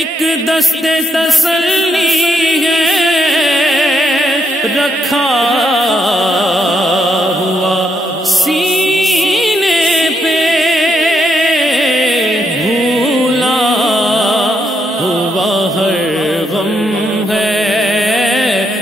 ایک دست تسلی ہے، رکھا ہوا سینے پہ بھولا ہوا ہر غم ہے،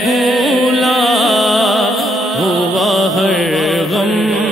بھولا ہوا ہر غم